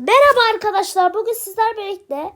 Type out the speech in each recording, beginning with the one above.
Merhaba arkadaşlar. Bugün sizler birlikte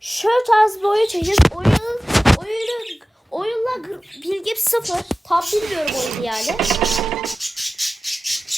şöyle tarz bir oyun çekeceğiz. Oyunun oyunun oyunla bilgim sıfır. Tam bilmiyorum oyunu yani.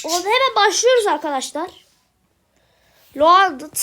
O hemen başlıyoruz arkadaşlar. Loaded.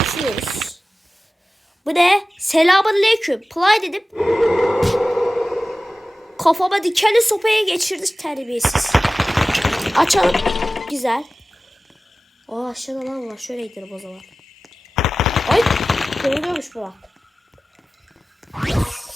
Başlıyoruz. Bu ne? Selamun aleyküm. Play dedim. Kafama dikenli sopaya geçirdi terbiyesiz. Açalım. Güzel. Aa aşağıda lan var. Şöyle gidelim o zaman. Ay kırılıyormuş bura.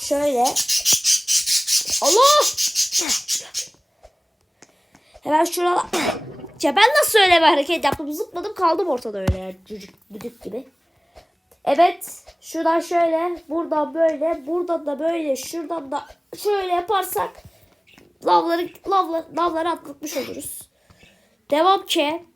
Şöyle. Allah! Hemen şurada. Ya ben nasıl öyle bir hareket yaptım? Zıpladım kaldım ortada öyle. Cücük, düdük gibi. Evet. Şuradan şöyle. Buradan böyle. Buradan da böyle. Şuradan da şöyle yaparsak lavları, lavları, lavları atlatmış oluruz. Devam ki.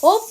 Hop.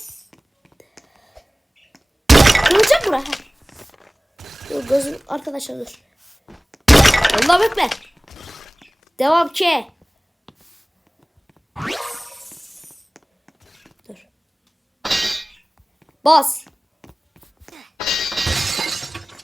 Kırılacak bura. Dur gözüm arkadaşlar dur. Allah bekle. Devam ki. Dur. Bas.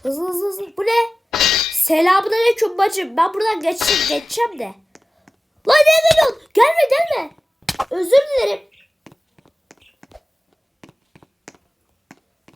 Hızlı hızlı hızlı. Bu ne? Selamünaleyküm bacım. Ben buradan geçeceğim, geçeceğim de. Lan ne geliyorsun? Gelme gelme. Özür dilerim.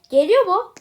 Geliyor mu?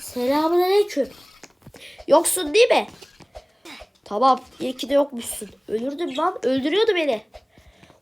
Selamünaleyküm. Yoksun değil mi? Tamam. İyi ki de yokmuşsun. Ölürdüm lan. Öldürüyordu beni.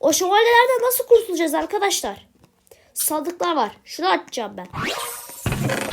O şövalyelerden nasıl kurtulacağız arkadaşlar? Sandıklar var. Şunu açacağım ben.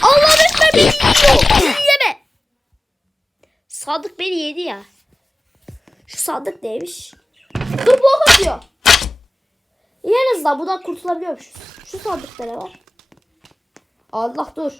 Allah ekber beni yiyor. Yeme. Sandık beni yedi ya. Şu sandık neymiş? Dur. İyi en azından bundan kurtulabiliyormuşuz. Şu sandıkta ne var? Allah dur.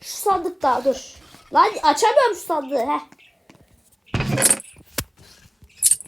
Şu sandıkta dur. Lan açamıyorum şu sandığı. Heh.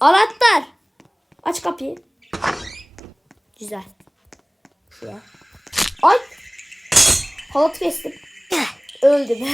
Anahtar. Aç kapıyı. Güzel. Şuraya. Ay. Halat kestim. Öldüm.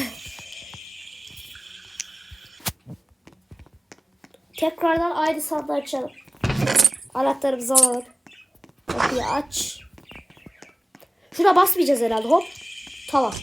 Tekrardan aynı sandığı açalım. Anahtarımızı alalım. Kapıyı aç. Şuna basmayacağız herhalde. Hop. Tamam.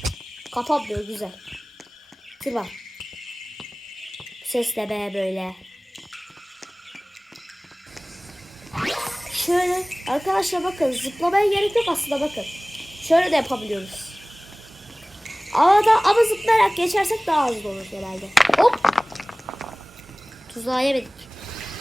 Kapanmıyor güzel. Tırman. Ses de be böyle. Şöyle arkadaşlar bakın zıplamaya gerek yok aslında bakın. Şöyle de yapabiliyoruz. Ama da ama zıplayarak geçersek daha hızlı olur herhalde. Hop. Tuzağa yemedik.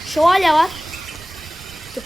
Şövalye var. Dur.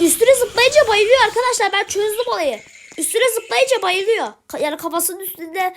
Üstüne zıplayınca bayılıyor arkadaşlar. Ben çözdüm olayı. Üstüne zıplayınca bayılıyor. Yani kafasının üstünde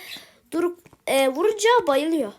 durup e, vurunca bayılıyor.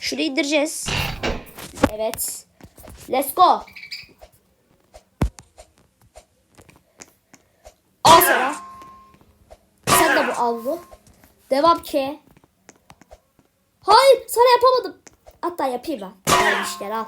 Şunu indireceğiz. Evet. Let's go. Al sana. Sen de bu al bu. Devam ki. Hayır sana yapamadım. Hatta yapayım ben. Gelmişler al.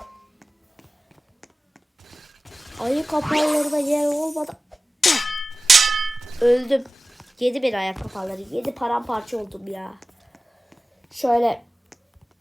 Ayı kapalarına yer olmadı. Öldüm. Yedi beni ayak kafaları. Yedi paramparça oldum ya. Şöyle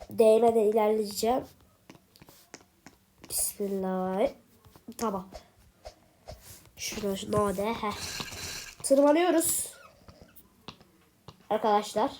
değmeden ilerleyeceğim. Bismillah. Tamam. Şunu no de. Heh. Tırmanıyoruz. Arkadaşlar.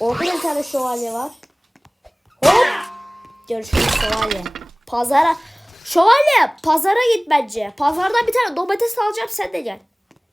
Orada bir tane şövalye var. Hop. Görüşürüz şövalye. Pazara. Şövalye pazara git bence. Pazardan bir tane domates alacağım sen de gel.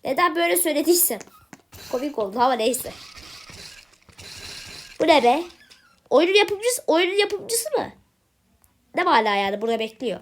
Neden böyle söylediysen. Komik oldu ama neyse. Bu ne be? Oyunun yapımcısı, oyunun yapımcısı mı? Ne hala yani burada bekliyor.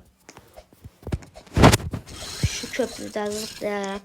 Şu köprüden zıplayarak.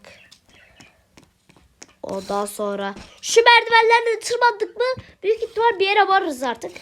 Ondan sonra şu merdivenlerle tırmandık mı büyük ihtimal bir yere varırız artık.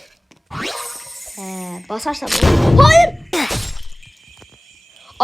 He, basarsam Hayır!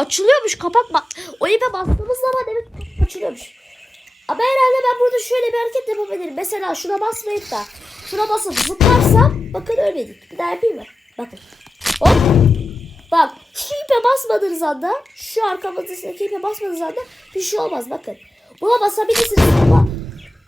Açılıyormuş kapak bak. O ipe bastığımız zaman demek açılıyormuş. Ama herhalde ben burada şöyle bir hareket yapabilirim. Mesela şuna basmayıp da şuna basıp zıplarsam bakın ölmedik. Bir daha yapayım mı? Bakın. Hop. Bak şu ipe basmadığınız anda şu arkamızdaki ipe basmadığınız anda bir şey olmaz bakın. Buna basabilirsiniz ama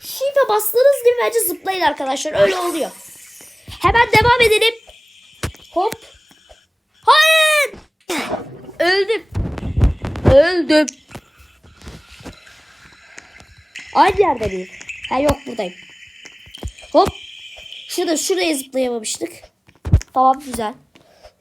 şu ipe bastığınız gibi bence zıplayın arkadaşlar. Öyle oluyor. Hemen devam edelim. Hop. Hayır. Öldüm. Aynı yerde miyim? Ha yok buradayım. Hop. Şurada şuraya zıplayamamıştık. Tamam güzel.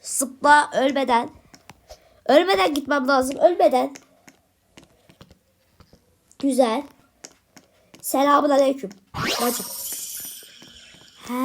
Zıpla ölmeden. Ölmeden gitmem lazım. Ölmeden. Güzel. Selamun aleyküm. Bacım. Ha.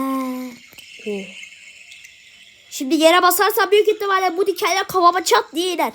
Şimdi yere basarsam büyük ihtimalle bu dikenler kafama çat diye iner.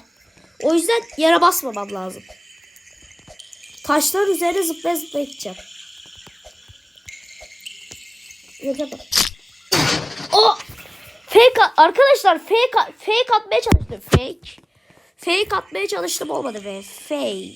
O yüzden yere basmamam lazım. Taşların üzerine zıplaya zıplaya gideceğim. Yere bak. O fake arkadaşlar fake fake atmaya çalıştım. Fake. Fake atmaya çalıştım olmadı ve fake.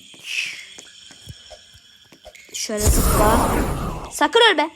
Şöyle zıpla. Sakın ölme.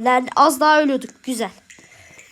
Lan az daha ölüyorduk. Güzel.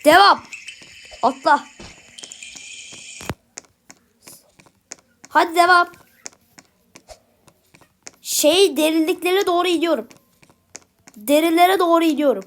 Devam. Atla. Hadi devam. Şey derinliklere doğru gidiyorum. Derinlere doğru gidiyorum.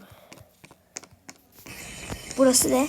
Burası ne?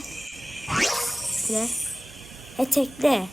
Ne? E tekne.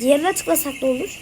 Diğerine tıklasak ne olur?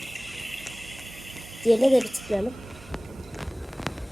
Diğerine de bir tıklayalım.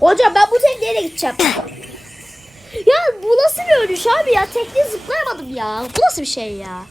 Hocam ben bu tekneyle gideceğim. ya bu nasıl bir ölüş abi ya? Tekneye zıplayamadım ya. Bu nasıl bir şey ya?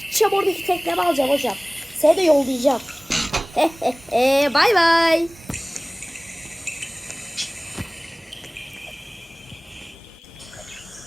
Gideceğim oradaki teknemi alacağım hocam. Seni de yollayacağım. Bay bay.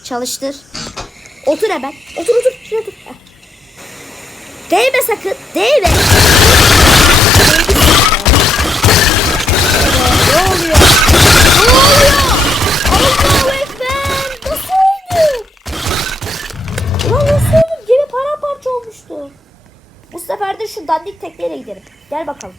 Çalıştır. Otur hemen. Otur otur. Şuraya otur. Değme sakın. Değme. Bu sefer de şu dandik tekneyle gidelim. Gel bakalım.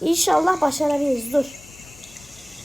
İnşallah başarabiliriz. Dur.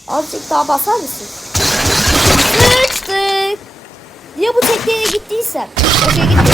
Azıcık daha basar mısın? Sıçtık. Niye bu tekneye gittiysem? O şey gitti.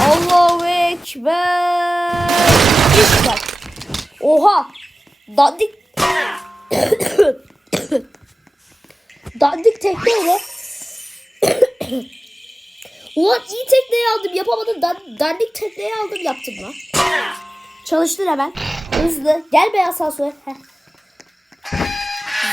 Allahu Ekber. İşte. Oha. Dandik. Dandik tekneyle. Ulan iyi tekneyi aldım yapamadım. Dan, dandik tekneyi aldım yaptım lan. Çalıştır hemen. Hızlı. Gel be asansör. Heh.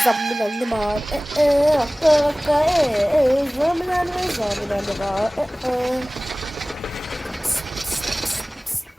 Zaminanlı var. E, e, vakka vakka e, e, zaminanlı zaminanlı var. E, e.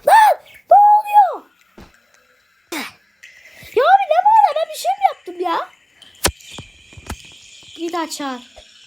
Lan! Ne oluyor? Ya abi ne var? Ben bir şey mi yaptım ya? Bir daha çağır.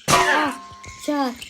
Çağır. Çağır.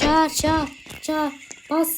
Çağır çağır. Çağır. Bas.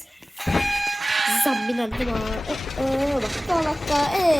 Zaminanlı var. E, e, vakka vakka e,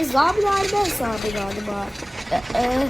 e, zaminanlı zaminanlı var. E, e.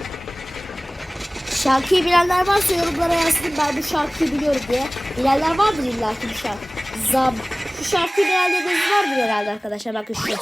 Şarkıyı bilenler varsa yorumlara yazsın ben bu şarkıyı biliyorum diye. Bilenler vardır illa ki bu şarkı. Zam. Şu şarkıyı bilenleriniz vardır herhalde arkadaşlar bakın şu.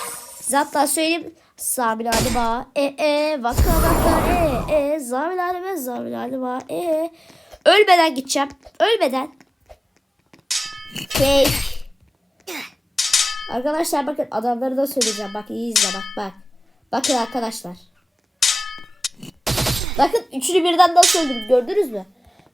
Size hatta söyleyeyim. Zabilali ba e e vaka vaka e e zabilali be zabilali ba e e. Ölmeden gideceğim. Ölmeden. Cake. Arkadaşlar bakın adamları da söyleyeceğim. Bak iyi izle bak bak. Bakın arkadaşlar. Bakın üçünü birden nasıl öldürdüm gördünüz mü?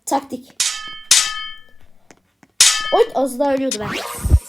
Taktik. Oy az daha ölüyordu ben.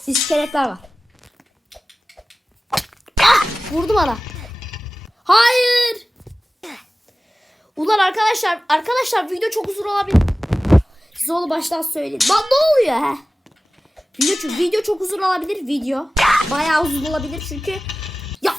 İskeletler var. Ah! Vurdu bana. Hayır. Ulan arkadaşlar arkadaşlar video çok uzun olabilir. Size onu baştan söyleyeyim. Lan ne oluyor he? Video, video çok uzun olabilir video. Bayağı uzun olabilir çünkü ya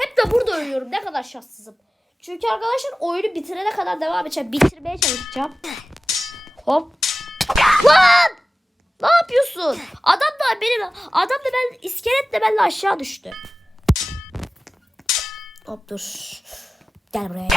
hep de burada ölüyorum. Ne kadar şanssızım. Çünkü arkadaşlar oyunu bitirene kadar devam edeceğim. Bitirmeye çalışacağım. Hop. Lan! Ne yapıyorsun? Adam da benim adam da ben iskelet de benimle aşağı düştü. Hop dur. Gel buraya.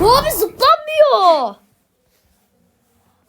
Bu abi zıplanmıyor.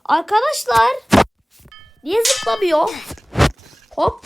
Arkadaşlar. Niye zıplamıyor? Hop.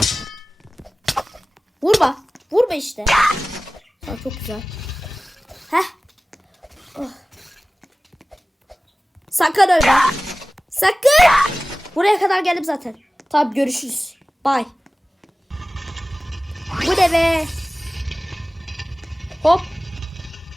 Vurma. Vurma işte. Ha, çok güzel. Heh. Oh. Sakın ölme. Sakın. Buraya kadar geldim zaten. Tamam görüşürüz. Bye. Bu ne be? Hop.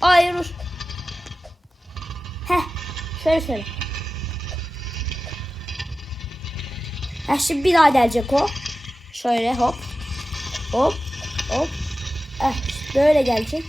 Hayır. Heh. Şöyle şöyle. Ha şimdi bir daha gelecek o. Şöyle hop. Hop. Hop. Eh, böyle gelecek.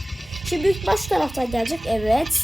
Şimdi büyük baş taraftan gelecek. Evet.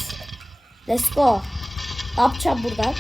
Let's go. Ne yapacağım buradan?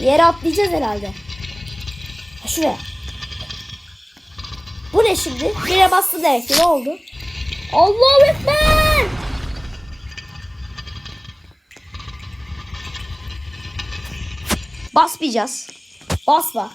Yere atlayacağız herhalde. Ha, şuraya. Bu ne şimdi? Bire bastı demek. Ne oldu? Allahu Ekber! Basmayacağız. Basma.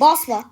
Basma.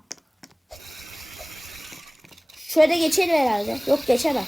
Şöyle geçelim herhalde. Yok geçemem.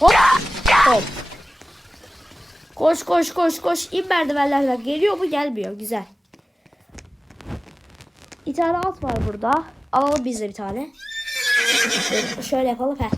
Hop. Hop. Koş koş koş koş. İn merdivenlerden. Geliyor mu gelmiyor. Güzel. Bir tane at var burada. Alalım biz de bir tane. Şöyle- yapalım. Heh.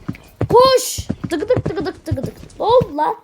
Koş. Tık tık tık tık tık tık. Ne oldu lan?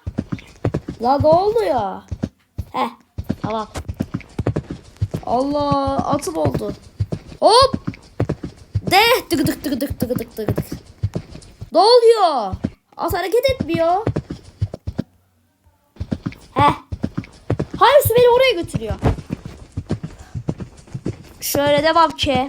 Lan ne oluyor? Heh. Tamam. Allah atım oldu. Hop. De tık tık tık tık tık tık tık tık. Ne oluyor? At hareket etmiyor. Heh. Hayır su beni oraya götürüyor. Şöyle devam ki.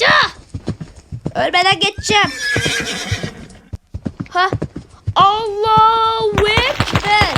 Ya! Ölmeden geçeceğim. Ha. Allahu Ekber.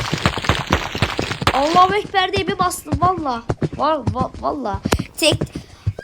Allahu Ekber diye bir bastım valla. Var va, valla. Tek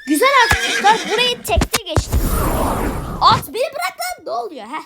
güzel arkadaşlar burayı tekte geçtim. At beni bırak lan ne oluyor he?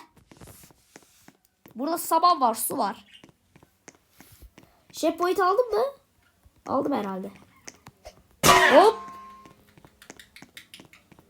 Burada saman var su var. Boyut aldın mı? Aldım herhalde. Hop.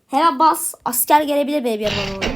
Hemen bas. Asker gelebilir benim yanıma doğru.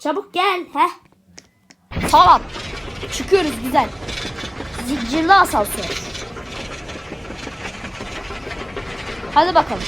Çabuk gel. Heh. Tamam. Çıkıyoruz güzel. Zincirli asansör. Hadi bakalım.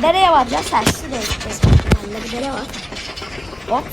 Nereye varacağız? Ha şuraya gideceğiz. Bir dere var. Hop.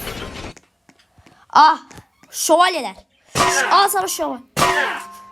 Ah. Şövalyeler. Al sana şövalye.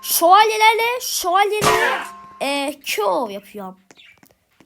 Şövalyelerle şövalyeleri e, KO yapıyorum.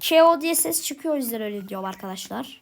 KO diye ses çıkıyor yüzden öyle diyorum arkadaşlar.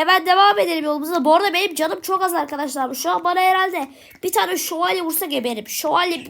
Hemen devam edelim yolumuza. Bu arada benim canım çok az arkadaşlar. Şu an bana herhalde bir tane şövalye vursa geberim. Şövalye,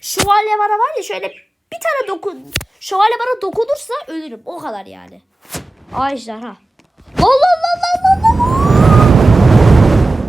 şövalye bana var ya şöyle bir tane dokun. Şövalye bana dokunursa ölürüm. O kadar yani. Ay ejderha. Allah Allah Allah Allah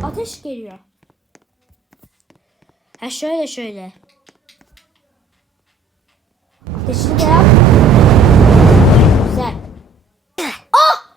Allah. Ateş geliyor. Ha şöyle şöyle. Ateşini de. Güzel. Ah!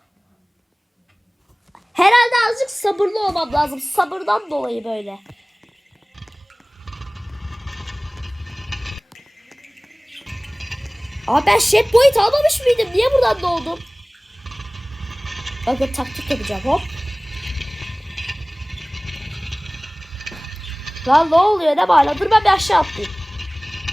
Herhalde azıcık sabırlı olmam lazım. Sabırdan dolayı böyle. Aa ben Shape Point almamış mıydım? Niye buradan doğdum? Bakın taktik yapacağım hop. Lan ne oluyor ne bağla? Dur ben bir aşağı atlayayım.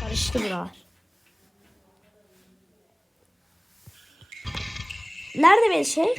Karıştı buralar. Nerede benim şey?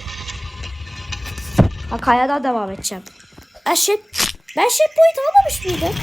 Ha kayadan devam edeceğim. Ben şey, ben şey point almamış mıydım?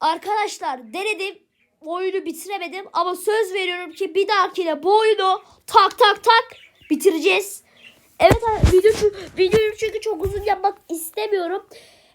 Arkadaşlar denedim. Oyunu bitiremedim ama söz veriyorum ki bir dahakine bu oyunu tak tak tak bitireceğiz. Evet video, videoyu çünkü çok uzun yapmak istemiyorum.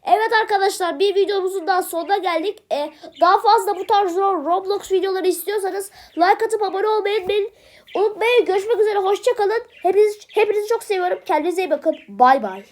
Evet arkadaşlar bir videomuzun daha sonuna geldik. Ee, daha fazla bu tarz Roblox videoları istiyorsanız like atıp abone olmayı unutmayın. Unutmayın. Görüşmek üzere. Hoşçakalın. Hepinizi, hepinizi çok seviyorum. Kendinize iyi bakın. Bay bay.